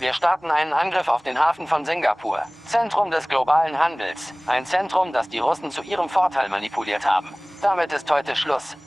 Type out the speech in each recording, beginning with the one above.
Wir starten einen Angriff auf den Hafen von Singapur. Zentrum des globalen Handels. Ein Zentrum, das die Russen zu ihrem Vorteil manipuliert haben. Damit ist heute Schluss.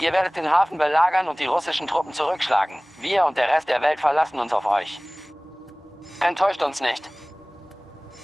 Ihr werdet den Hafen belagern und die russischen Truppen zurückschlagen. Wir und der Rest der Welt verlassen uns auf euch. Enttäuscht uns nicht.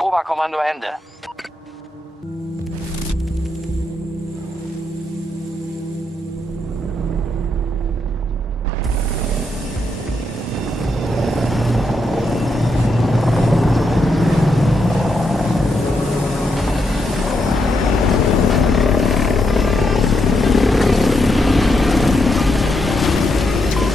Oberkommando Ende.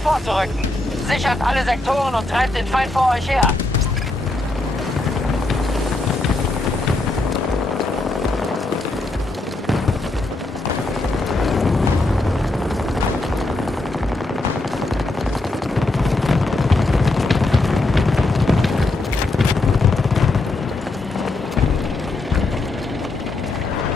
Vorzurücken. Sichert alle Sektoren und treibt den Feind vor euch her.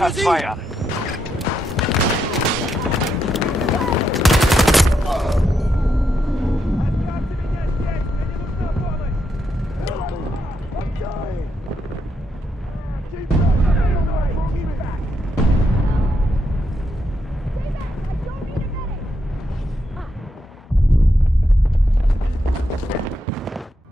Alliierte greifen Alpha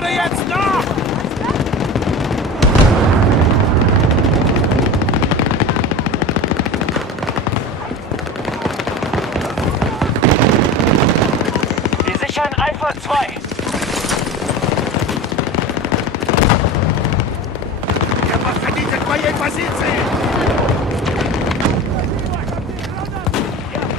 Lade jetzt nach!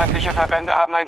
Nichtstaatliche Verbände haben ein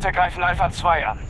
Bitte greifen Alpha 2 an.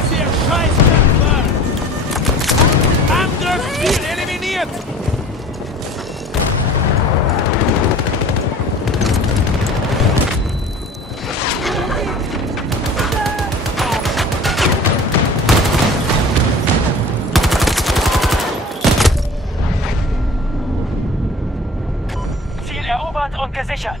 Position gesichert.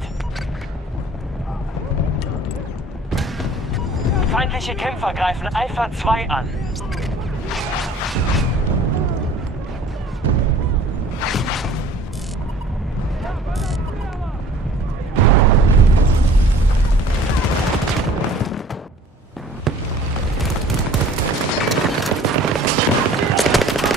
Feindliche Kämpfer greifen Alpha 2 an.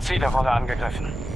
Zielerolle angegriffen.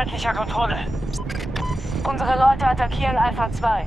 feindlicher Kontrolle. Unsere Leute attackieren Alpha 2.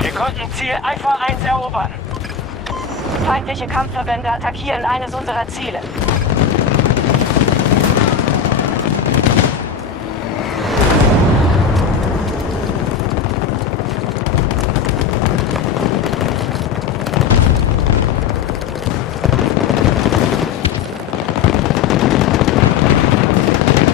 Wir konnten Ziel Alpha 1 erobern. Feindliche Kampfverbände attackieren eines unserer Ziele.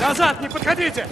Назад, не подходите!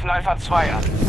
Greifen Alpha 2 an.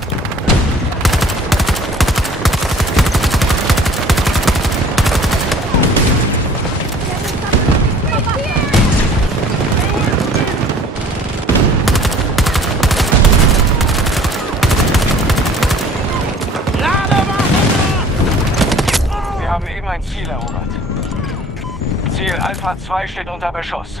2 steht unter Beschuss.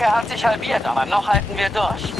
Stärke hat sich halbiert, aber noch halten wir durch.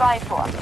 224.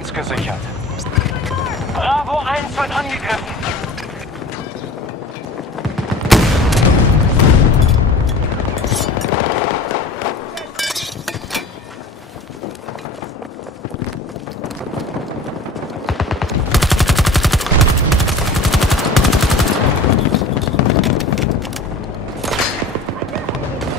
1 gesichert.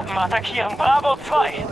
Truppen attackieren Bravo 2.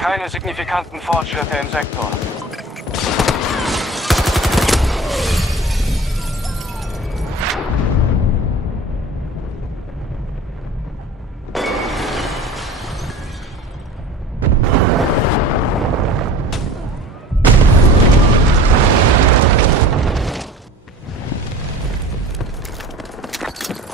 Keine signifikanten Fortschritte im Sektor.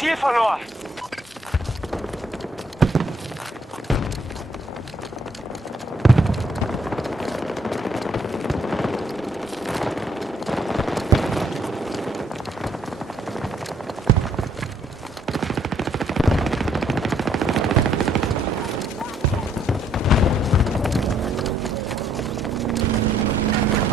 Ziel verloren.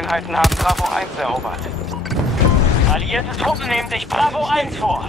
Einheiten haben Bravo 1 erobert. Alliierte Truppen nehmen sich Bravo 1 vor.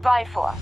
Zwei vor.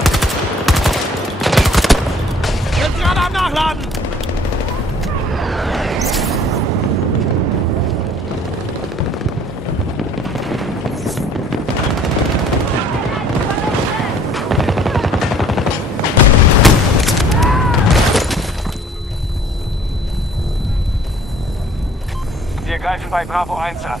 Greifen bei Bravo 1 an.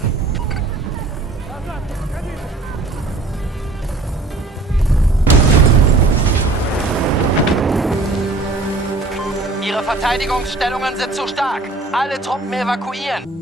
Ihre Verteidigungsstellungen sind zu stark. Alle Truppen evakuieren.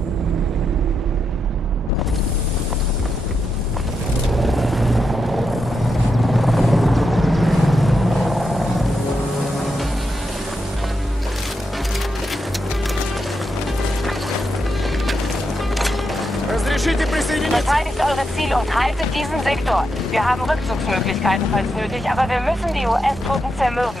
Wir haben Rückzugsmöglichkeiten, falls nötig, aber wir müssen die US-Truppen zermürben.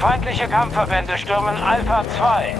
Feindliche Kampfverbände stürmen Alpha 2.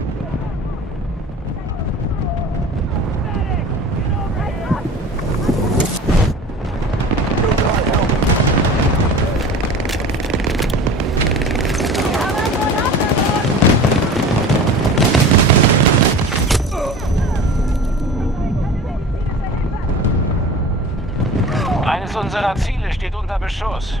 unserer Ziele steht unter Beschuss.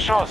Steht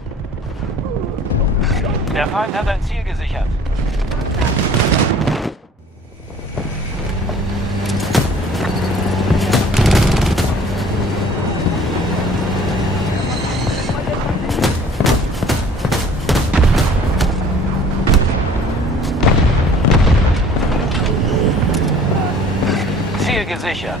gesichert.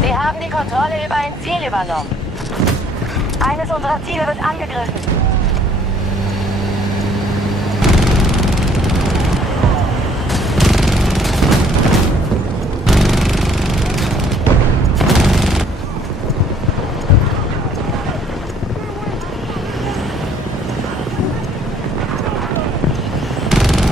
Sie haben die Kontrolle über ein Ziel übernommen. Eines unserer Ziele wird angegriffen.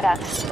Guanabara.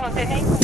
não tem nem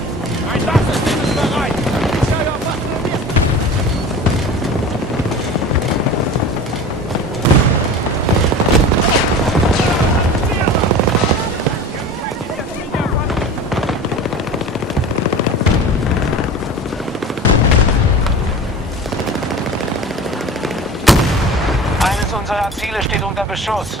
Ziele steht unter Beschuss.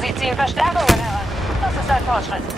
Sie ziehen Verstärkungen heran. Das ist ein Fortschritt.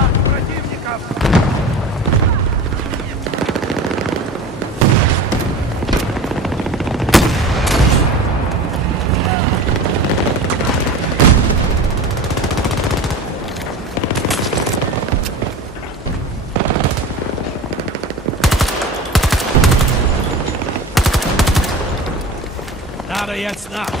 Yeah, it's not.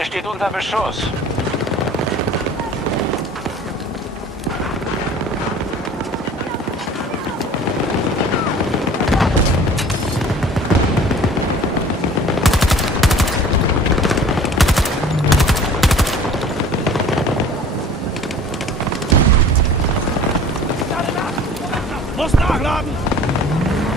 Ziele steht unter Beschuss.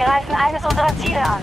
Greifen eines unserer Ziele an.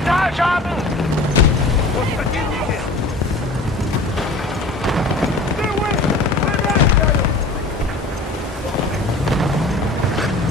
Totalschaden!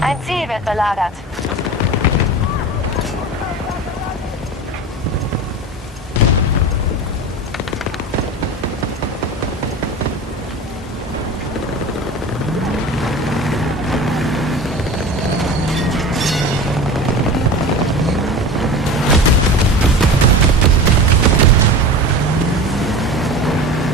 Ein Ziel wird belagert.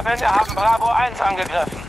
US-Kampfverbände haben Bravo 1 angegriffen.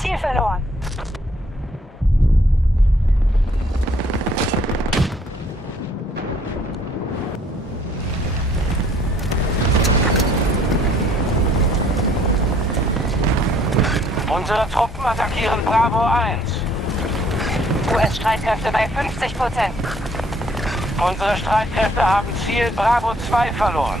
Ziel Bravo 2 verloren.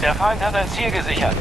Der Feind hat ein Ziel gesichert.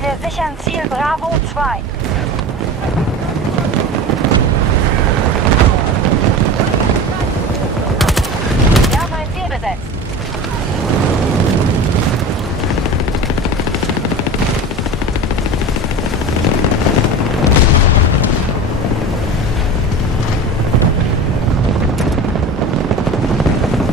Wir sichern Ziel Bravo 2.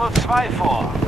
Bravo 2 vor.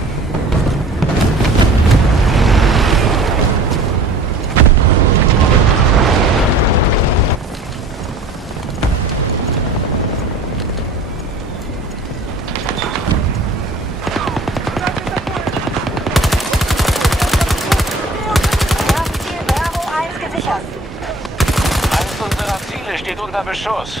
steht unter Beschuss.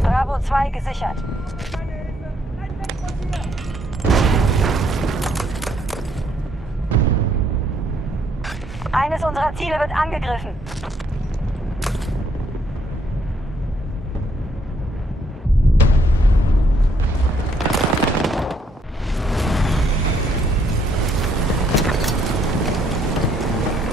Bravo 2 gesichert. Eines unserer Ziele wird angegriffen.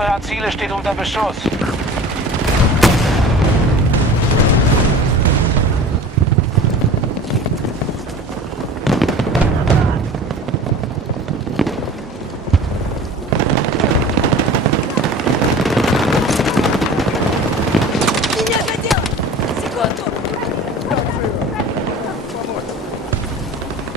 unserer Ziele steht unter Beschuss.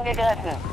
Angegriffen.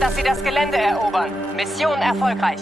Dass sie das Gelände erobern. Mission erfolgreich.